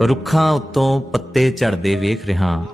ਰੁੱਖਾਂ ਉੱਤੋਂ ਪੱਤੇ ਝੜਦੇ ਵੇਖ ਰਿਹਾ।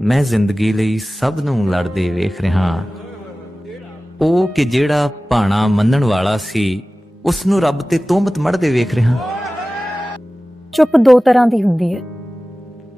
ਮੈਂ ਜ਼ਿੰਦਗੀ ਲਈ ਸਭ ਨੂੰ ਲੜਦੇ ਵੇਖ ਰਿਹਾ। ਉਹ ਕਿ ਜਿਹੜਾ ਭਾਣਾ ਮੰਨਣ ਵਾਲਾ ਸੀ ਉਸ ਨੂੰ ਰੱਬ ਤੇ ਤੋਮਤ ਮੜਦੇ ਵੇਖ ਰਿਹਾ। ਚੁੱਪ ਦੋ ਤਰ੍ਹਾਂ ਦੀ ਹੁੰਦੀ ਹੈ।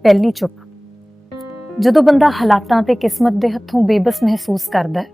ਪਹਿਲੀ ਚੁੱਪ, ਜਦੋਂ ਬੰਦਾ ਹਾਲਾਤਾਂ ਤੇ ਕਿਸਮਤ ਦੇ ਹੱਥੋਂ ਬੇਬਸ ਮਹਿਸੂਸ ਕਰਦਾ ਹੈ,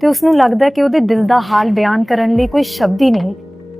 ਤੇ ਉਸ ਨੂੰ ਲੱਗਦਾ ਹੈ ਕਿ ਉਹਦੇ ਦਿਲ ਦਾ ਹਾਲ ਬਿਆਨ ਕਰਨ ਲਈ ਕੋਈ ਸ਼ਬਦ ਹੀ ਨਹੀਂ,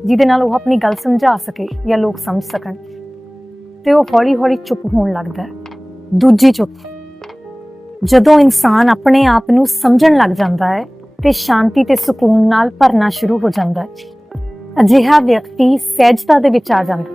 ਜਿਹਦੇ ਨਾਲ ਉਹ ਆਪਣੀ ਗੱਲ ਸਮਝਾ ਸਕੇ ਜਾਂ ਲੋਕ ਸਮਝ ਸਕਣ। ਤੇ ਉਹ ਹੌਲੀ-ਹੌਲੀ ਚੁੱਪ ਹੋਣ ਲੱਗਦਾ ਹੈ। ਦੂਜੀ ਚੁੱਪ। ਜਦੋਂ ਇਨਸਾਨ ਆਪਣੇ ਆਪ ਨੂੰ ਸਮਝਣ ਲੱਗ ਜਾਂਦਾ ਹੈ ਤੇ ਸ਼ਾਂਤੀ ਤੇ ਸਕੂਨ ਨਾਲ ਭਰਨਾ ਸ਼ੁਰੂ ਹੋ ਜਾਂਦਾ ਹੈ। ਅਜਿਹਾ ਵਿਅਕਤੀ ਸਹਿਜਤਾ ਦੇ ਵਿੱਚ ਆ ਜਾਂਦਾ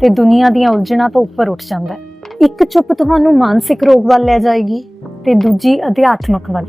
ਤੇ ਦੁਨੀਆ ਦੀਆਂ ਉਲਝਣਾਂ ਤੋਂ ਉੱਪਰ ਉੱਠ ਜਾਂਦਾ ਹੈ। ਇੱਕ ਚੁੱਪ ਤੁਹਾਨੂੰ ਮਾਨਸਿਕ ਰੋਗ ਵੱਲ ਲੈ ਜਾਏਗੀ ਤੇ ਦੂਜੀ ਅਧਿਆਤਮਕ ਵੱਲ।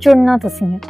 ਚੁਣਨਾ ਤੁਸੀਂ ਹੈ।